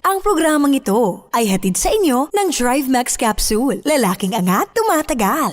Ang programang ito ay hatid sa inyo ng Drive Max Capsule. Lalaking angat, tumatagal.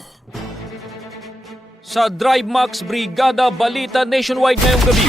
Sa Drive Max Brigada Balita Nationwide ngayong gabi.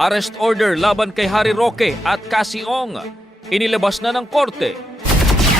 Arrest order laban kay Harry Roque at Cassie Ong. Inilabas na ng korte.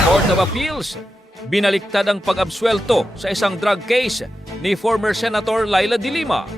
Court of Appeals. Binaliktad ang pag-absuelto sa isang drug case ni former Senator Laila De Lima.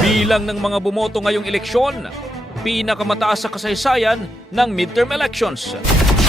Bilang ng mga bumoto ngayong eleksyon, pinakamataas sa kasaysayan ng midterm elections.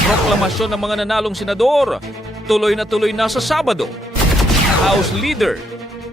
Proklamasyon ng mga nanalong senador, tuloy na tuloy na sa Sabado. House Leader,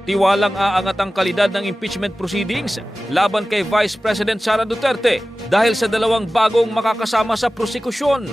tiwalang aangat ang kalidad ng impeachment proceedings laban kay Vice President Sara Duterte dahil sa dalawang bagong makakasama sa prosekusyon.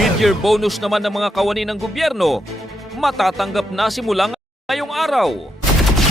Mid-year bonus naman ng mga kawani ng gobyerno, matatanggap na simula ngayong araw.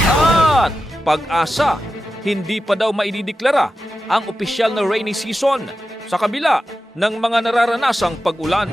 At pag-asa, hindi pa daw maidideklara ang opisyal na rainy season sa kabila ng mga nararanasang pag-ulan.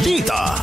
Balita.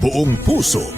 Buong puso.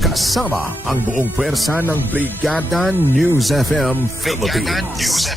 Kasama ang buong pwersa ng Brigada News FM Philippines.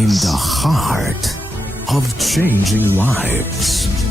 In the heart of changing lives.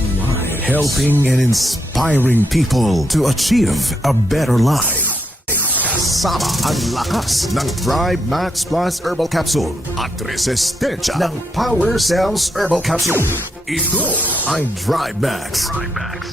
Helping and inspiring people to achieve a better life. Kasama ang lakas ng Drive Max Plus Herbal Capsule at resistensya ng Power Cells Herbal Capsule. Ito ang Drive Max.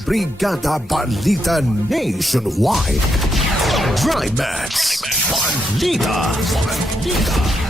Brigada Balita Nationwide. Drive Max. Balita. Balita.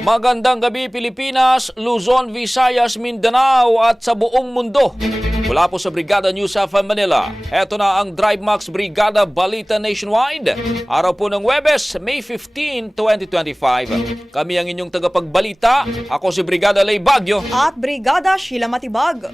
Magandang gabi Pilipinas, Luzon, Visayas, Mindanao at sa buong mundo. Mula po sa Brigada News of Manila, eto na ang Drive Max Brigada Balita Nationwide. Araw po ng Webes, May 15, 2025. Kami ang inyong tagapagbalita. Ako si Brigada Lay Bagyo. at Brigada Sheila Matibag.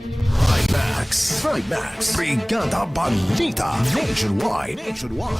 Max. Drive Max. Brigada Balita Nationwide. Nationwide.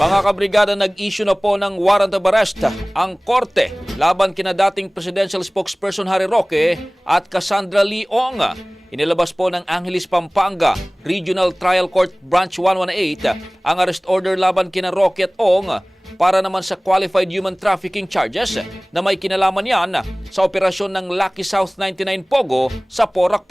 Mga kabrigada, nag-issue na po ng warrant of arrest ang korte laban kina dating presidential spokesperson Harry Roque at Cassandra Leong. Inilabas po ng Angeles, Pampanga Regional Trial Court Branch 118 ang arrest order laban kina Roque at Ong para naman sa qualified human trafficking charges na may kinalaman yan sa operasyon ng Lucky South 99 Pogo sa Porac,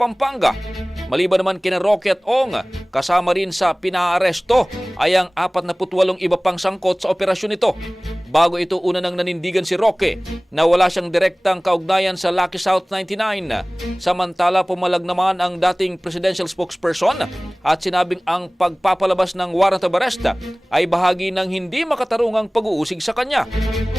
Pampanga. Maliban naman kina Roque at Ong, kasama rin sa pinaaresto ay ang 48 iba pang sangkot sa operasyon ito. Bago ito una nang nanindigan si Roque na wala siyang direktang kaugnayan sa Lucky South 99. Samantala pumalag naman ang dating presidential spokesperson at sinabing ang pagpapalabas ng warrant of arrest ay bahagi ng hindi makatarungang pag-uusig sa kanya.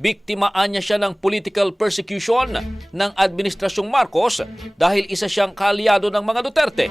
Biktimaan niya siya ng political persecution ng Administrasyong Marcos dahil isa siyang kaalyado ng mga Duterte.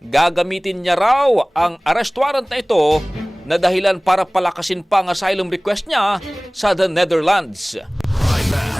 Gagamitin niya raw ang arrest warrant na ito na dahilan para palakasin pa ang asylum request niya sa the Netherlands.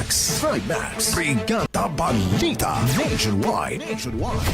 Trimax, Trimax, Brigada Balita, Nationwide, Nationwide.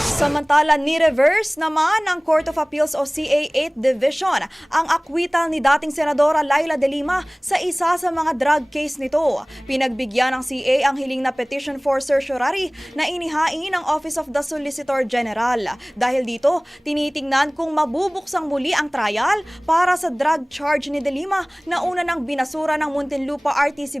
Samantala, ni-reverse naman ng Court of Appeals o CA 8 Division ang acquittal ni dating Senadora Laila De Lima sa isa sa mga drug case nito. Pinagbigyan ng CA ang hiling na petition for certiorari na inihain ng Office of the Solicitor General. Dahil dito, tinitingnan kung mabubuksang muli ang trial para sa drug charge ni De Lima na una ng binasura ng Muntinlupa RTC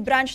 Branch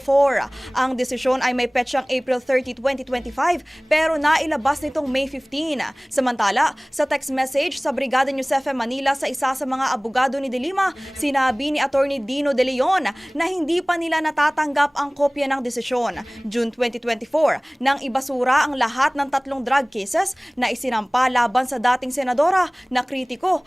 204. Ang desisyon ay may petsyang April 30, 2025 pero nailabas nitong May 15. Samantala, sa text message sa Brigada FM Manila sa isa sa mga abogado ni De Lima, sinabi ni Attorney Dino De Leon na hindi pa nila natatanggap ang kopya ng desisyon. June 2024, nang ibasura ang lahat ng tatlong drug cases na isinampa laban sa dating senadora na kritiko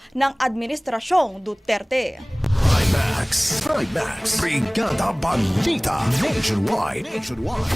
ng Administrasyong Duterte. Trimax, Trimax, Brigada Balita, Nationwide, Nationwide.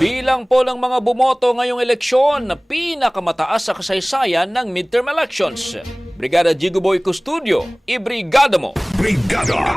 Bilang po ng mga bumoto ngayong eleksyon na pinakamataas sa kasaysayan ng midterm elections. Brigada Jigoboy Custudio, ibrigada mo! Brigada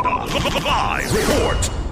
Live Report.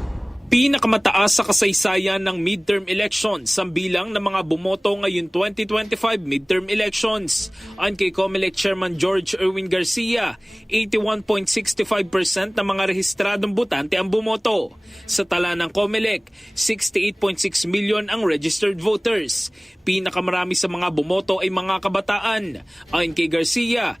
Pinakamataas sa kasaysayan ng midterm elections ang bilang ng mga bumoto ngayon 2025 midterm elections. Ayon kay COMELEC Chairman George Erwin Garcia, 81.65% ng mga rehistradong botante ang bumoto. Sa tala ng COMELEC, 68.6 million ang registered voters. Pinakamarami sa mga bumoto ay mga kabataan. Ayon kay Garcia,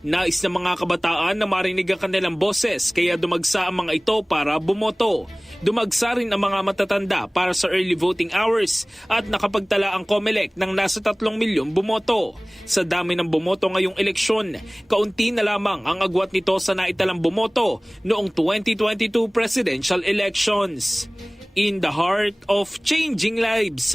nais ng mga kabataan na marinig ang kanilang boses kaya dumagsa ang mga ito para bumoto. Dumagsa rin ang mga matatanda para sa early voting hours at nakapagtala ang COMELEC ng nasa 3 milyong bumoto. Sa dami ng bumoto ngayong eleksyon, kaunti na lamang ang agwat nito sa naitalang bumoto noong 2022 presidential elections. In the heart of changing lives,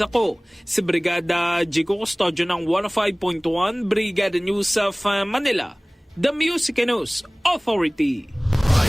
ako si Brigada Jico Custodio ng 105.1 Brigada News of uh, Manila, the Music News Authority.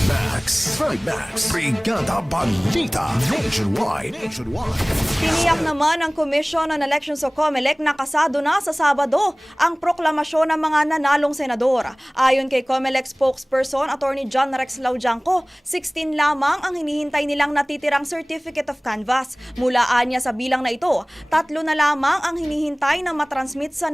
Trimax, Trimax, Brigada Balita, Nationwide, Nationwide. Tiniyak naman ng Commission on Elections o COMELEC na kasado na sa Sabado ang proklamasyon ng mga nanalong senador. Ayon kay COMELEC spokesperson Attorney John Rex Laujanco, 16 lamang ang hinihintay nilang natitirang Certificate of Canvas. Mulaan niya sa bilang na ito, tatlo na lamang ang hinihintay na matransmit sa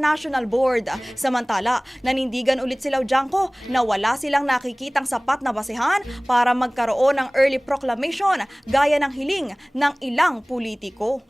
National Board. Samantala, nanindigan ulit si Laujanco na wala silang nakikitang sapat na basehan para magkaroon ng early proclamation gaya ng hiling ng ilang politiko.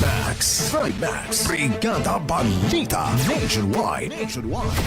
Trimax, Trimax, Brigada Balita, Nationwide, Nationwide.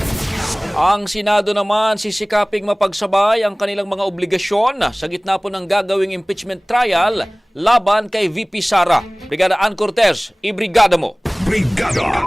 Ang Senado naman sisikaping mapagsabay ang kanilang mga obligasyon sa gitna po ng gagawing impeachment trial laban kay VP Sara. Brigada Ann Cortez, ibrigada mo! Brigada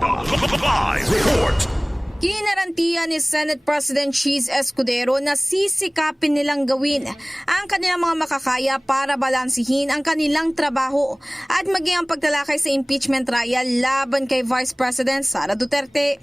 Live Report. Kinarantiya ni Senate President Cheese Escudero na sisikapin nilang gawin ang kanilang mga makakaya para balansihin ang kanilang trabaho at maging ang pagtalakay sa impeachment trial laban kay Vice President Sara Duterte.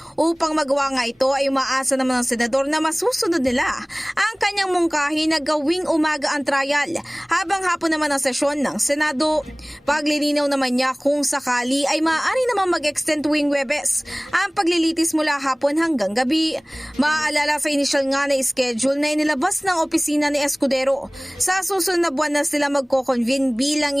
Upang magawa nga ito ay umaasa naman ng senador na masusunod nila ang kanyang mungkahi na gawing umaga ang trial habang hapon naman ang sesyon ng Senado. Paglilinaw naman niya kung sakali ay maaari naman mag-extend tuwing Webes ang paglilitis mula hapon hanggang gabi. Maaalala sa initial nga na schedule na inilabas ng opisina ni Escudero. Sa susunod na buwan na sila magko-convene bilang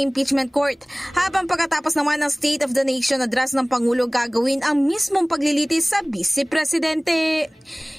impeachment court habang pagkatapos naman ng State of the Nation address ng Pangulo gagawin ang mismong paglilitis sa Vice Presidente.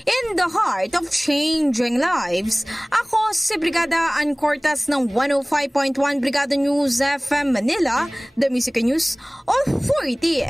In the heart of changing lives, ako si Brigada Ann Cortas ng 105.1 Brigada News FM Manila, The Music News Authority.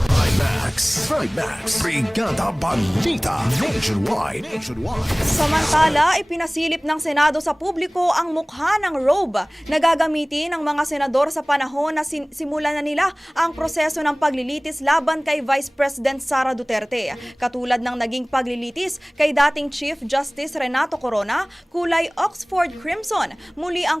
Trimax, Trimax, Brigada Balita, Nationwide, Nationwide. Samantala, ipinasilip ng Senado sa publiko ang mukha ng robe na gagamitin ng mga senador sa panahon na sin- simulan na nila ang proseso ng paglilitis laban kay Vice President Sara Duterte. Katulad ng naging paglilitis kay dating Chief Justice Renato Corona, kulay Oxford Crimson, muli ang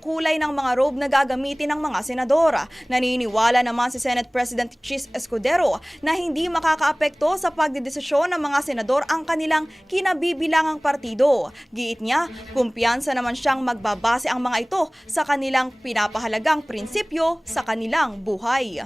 kulay ng mga robe na gagamitin ng mga senador. Naniniwala naman si Senate President Chis Escudero na hindi makakaapekto sa pagdidesisyon ng mga senador ang kanilang kinabibilangang partido. Giit niya, kumpiyansa naman siyang magbabase ang mga ito sa kanilang pinapahalagang prinsipyo sa kanilang buhay.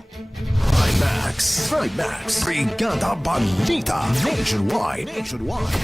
Trimax, Trimax, Brigada Balita Nationwide. Nationwide.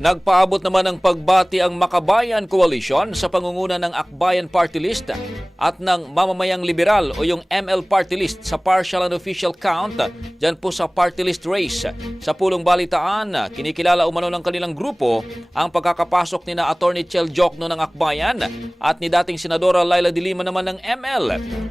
Nagpaabot naman ng pagbati ang Makabayan Coalition sa pangunguna ng Akbayan Party List at ng Mamamayang Liberal o yung ML Party List sa partial and official count dyan po sa party list race. Sa pulong balitaan, kinikilala umano ng kanilang grupo ang pagkakapasok ni na Attorney Chel Jokno ng Akbayan at ni dating Senadora Laila de Lima naman ng ML.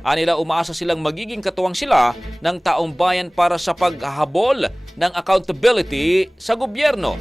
Anila umaasa silang magiging katuwang sila ng taong bayan para sa paghahabol ng accountability sa gobyerno.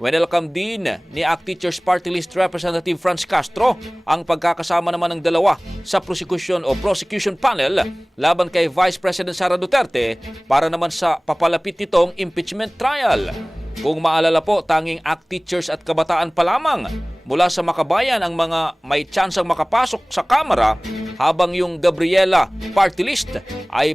Welcome din ni ACT Teachers Party List Representative Franz Castro ang pagkakasama naman ng dalawa sa prosecution o prosecution panel laban kay Vice President Sara Duterte para naman sa papalapit nitong impeachment trial. Kung maalala po, tanging ACT Teachers at kabataan pa lamang mula sa makabayan ang mga may tsansang makapasok sa Kamara habang yung Gabriela Party List ay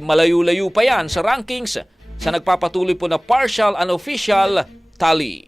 malayo-layo pa yan sa rankings sa nagpapatuloy po na partial and official tally.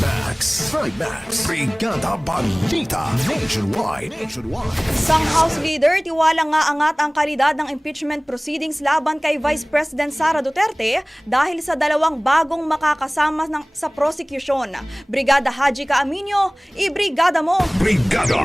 Trimax, Trimax, Brigada Balita Nationwide. Nationwide. Sang House Leader, tiwala nga angat ang kalidad ng impeachment proceedings laban kay Vice President Sara Duterte dahil sa dalawang bagong makakasama ng, sa prosecution. Brigada Haji Kaaminyo, ibrigada mo! Brigada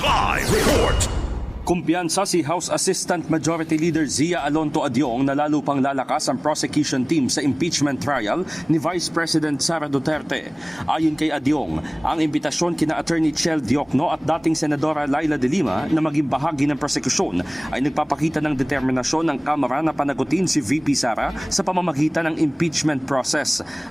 Live Report. Kumpiyansa si House Assistant Majority Leader Zia Alonto Adyong na lalo pang lalakas ang prosecution team sa impeachment trial ni Vice President Sara Duterte. Ayon kay Adyong, ang imbitasyon kina Attorney Chel Diokno at dating Senadora Laila de Lima na maging bahagi ng prosekusyon ay nagpapakita ng determinasyon ng Kamara na panagutin si VP Sara sa pamamagitan ng impeachment process.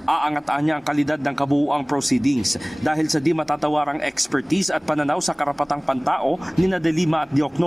Aangataan niya ang kalidad ng kabuuang proceedings dahil sa di matatawarang expertise at pananaw sa karapatang pantao ni na de Lima at Diokno.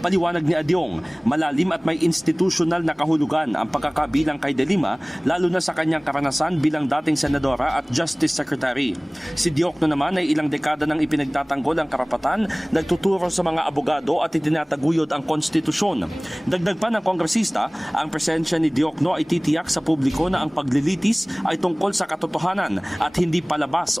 Paliwanag ni Adyong, malalim at may institutional na kahulugan ang pagkakabilang kay De Lima lalo na sa kanyang karanasan bilang dating senadora at justice secretary. Si Diokno naman ay ilang dekada nang ipinagtatanggol ang karapatan, nagtuturo sa mga abogado at itinataguyod ang konstitusyon. Dagdag pa ng kongresista, ang presensya ni Diokno ay titiyak sa publiko na ang paglilitis ay tungkol sa katotohanan at hindi palabas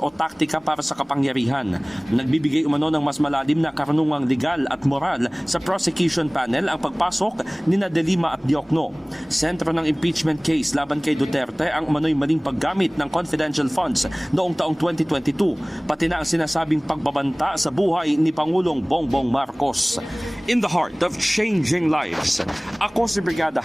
o taktika para sa kapangyarihan. Nagbibigay umano ng mas malalim na karunungang legal at moral sa prosecution panel ang pagpasok ni na De Lima at Diokno. Sentro ng impeachment case laban kay Duterte ang umano'y maling paggamit ng confidential funds noong taong 2022, pati na ang sinasabing pagbabanta sa buhay ni Pangulong Bongbong Marcos. In the heart of changing lives, ako si Brigada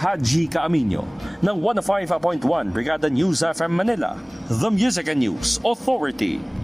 Haji Kaaminyo ng 105.1 Brigada News FM Manila, the Music and News Authority.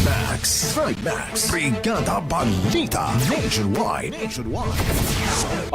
Trimax, Trimax, Brigada Balita Nationwide. Nationwide.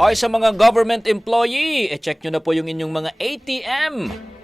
Ay sa mga government employee, e-check nyo na po yung inyong mga ATM.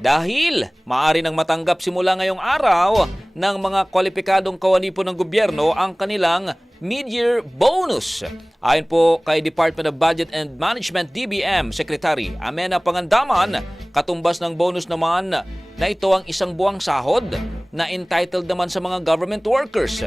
Dahil maaari nang matanggap simula ngayong araw ng mga kwalipikadong kawani po ng gobyerno ang kanilang mid-year bonus. Ayon po kay Department of Budget and Management DBM Secretary Amena Pangandaman, katumbas ng bonus naman na ito ang isang buwang sahod na entitled naman sa mga government workers.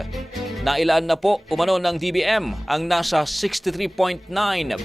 Nailaan na po umano ng DBM ang nasa 63.9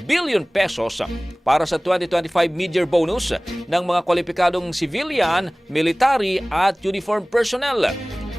billion pesos para sa 2025 mid-year bonus ng mga kwalipikadong civilian, military at uniform personnel.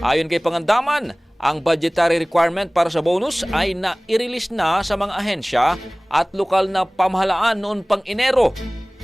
Ayon kay Pangandaman, ang budgetary requirement para sa bonus ay na-release na sa mga ahensya at lokal na pamahalaan noon pang Enero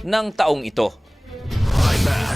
ng taong ito.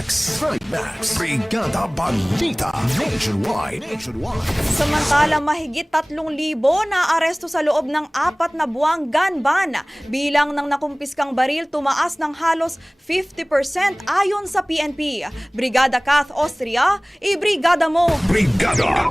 Trimax, Trimax, Brigada Balita Nationwide. Nationwide. Samantala, mahigit 3,000 na aresto sa loob ng apat na buwang gun ban. Bilang ng nakumpiskang baril tumaas ng halos 50% ayon sa PNP. Brigada Kath Austria, ibrigada mo! Brigada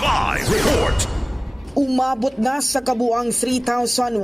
Live Report. Umabot na sa kabuang 3,131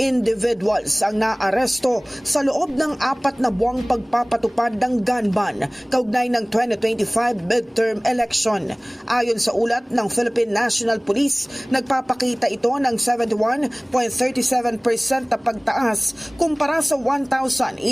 individuals ang naaresto sa loob ng apat na buwang pagpapatupad ng gun ban kaugnay ng 2025 midterm election. Ayon sa ulat ng Philippine National Police, nagpapakita ito ng 71.37% na pagtaas kumpara sa 1,827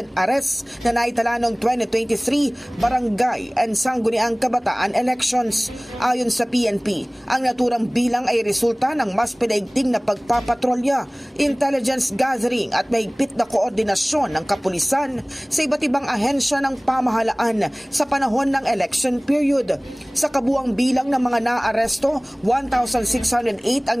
arrests na naitala noong 2023 barangay and sangguniang kabataan elections. Ayon sa PNP, ang naturang bilang ay resulta ng mas pinaigting na pagpapatrolya, intelligence gathering at mahigpit na koordinasyon ng kapulisan sa iba't ibang ahensya ng pamahalaan sa panahon ng election period. Sa kabuang bilang ng mga naaresto, 1,608 ang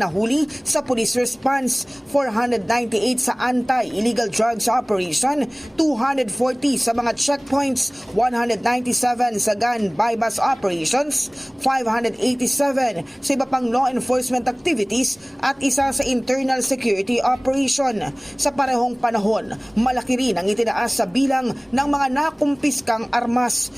nahuli sa police response, 498 sa anti-illegal drugs operation, 240 sa mga checkpoints, 197 sa gun bypass operations, 587 sa iba pang law enforcement activities at isa sa internal security operation. Sa parehong panahon, malaki rin ang itinaas sa bilang ng mga nakumpiskang armas.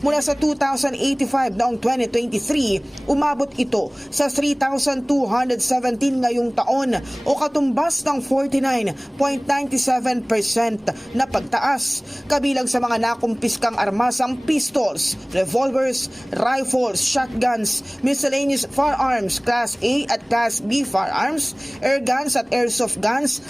Mula sa 2,085 noong 2023, umabot ito sa 3,217 ngayong taon o katumbas ng 49.97% na pagtaas. Kabilang sa mga nakumpiskang armas ang pistols, revolvers, rifles, shotguns, miscellaneous firearms Class A at Class B firearms, air guns at airsoft guns,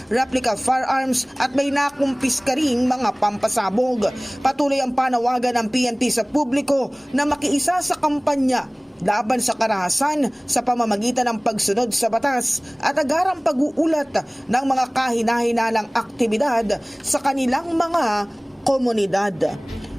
replica firearms at may nakumpiska ring mga pampasabog. Patuloy ang panawagan ng PNP sa publiko na makiisa sa kampanya laban sa karahasan sa pamamagitan ng pagsunod sa batas at agarang pag-uulat ng mga kahinahinalang aktibidad sa kanilang mga komunidad.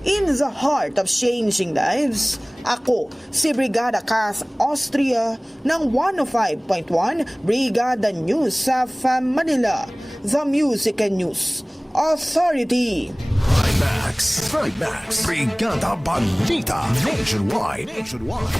In the heart of changing lives, ako si Brigada Kath Austria ng 105.1 Brigada News sa Manila, The Music and News Authority. Trimax, Trimax, Brigada Balita Nationwide. Nationwide.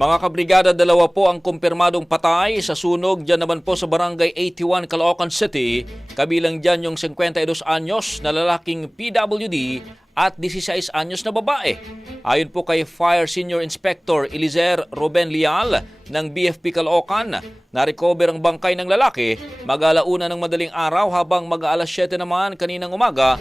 Mga kabrigada, dalawa po ang kumpirmadong patay sa sunog dyan naman po sa Barangay 81, Caloocan City. Kabilang dyan yung 52 anyos na lalaking PWD at 16 anyos na babae. Ayon po kay Fire Senior Inspector Elizer Ruben Lial ng BFP Caloocan, na-recover ang bangkay ng lalaki mag-alauna ng madaling araw habang mag-aalas 7 naman kaninang umaga,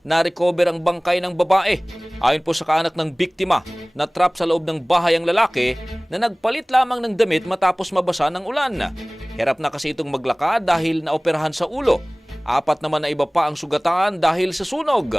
na-recover ang bangkay ng babae. Ayon po sa kaanak ng biktima, na-trap sa loob ng bahay ang lalaki na nagpalit lamang ng damit matapos mabasa ng ulan. Hirap na kasi itong maglakad dahil naoperahan sa ulo. Apat naman na iba pa ang sugatan dahil sa sunog.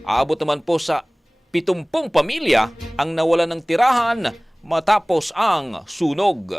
Aabot naman po sa 70 pamilya ang nawalan ng tirahan matapos ang sunog.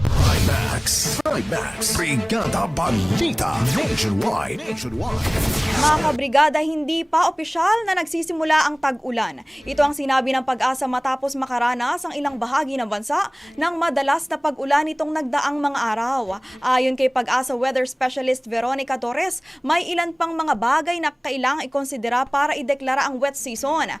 Trimax, Trimax, Brigada Balita Nationwide. Nationwide. Mga kabrigada, hindi pa opisyal na nagsisimula ang tag-ulan. Ito ang sinabi ng pag-asa matapos makaranas ang ilang bahagi ng bansa ng madalas na pag-ulan itong nagdaang mga araw. Ayon kay pag-asa weather specialist Veronica Torres, may ilan pang mga bagay na kailangang ikonsidera para ideklara ang wet season.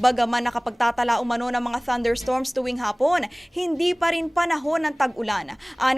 Bagaman nakapagtatala umano ng mga thunderstorms tuwing hapon, hindi pa rin panahon ng tag-ulan.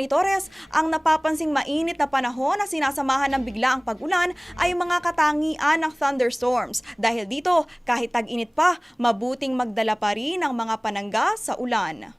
Torres, ang napapansing mainit na panahon na sinasamahan ng biglaang pag-ulan ay mga katangian ng thunderstorms. Dahil dito, kahit tag-init pa, mabuting magdala pa rin ang mga panangga sa ulan.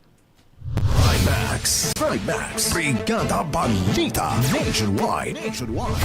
Trimax, Trimax, Brigada Balita Nationwide. Nationwide.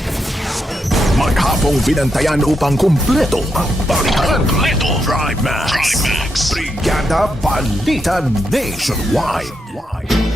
Maghapong binantayan upang kumpleto ang balitan. Kumpleto. Trimax, Trimax, Brigada Balita Nationwide.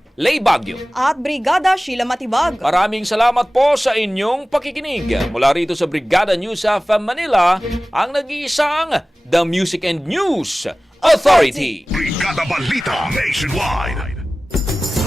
Lay Bagyo. At Brigada Sheila Matibag. Maraming salamat po sa inyong pakikinig. Mula rito sa Brigada News FM Manila, ang nag-iisang The Music and News Authority. Brigada Balita Nationwide.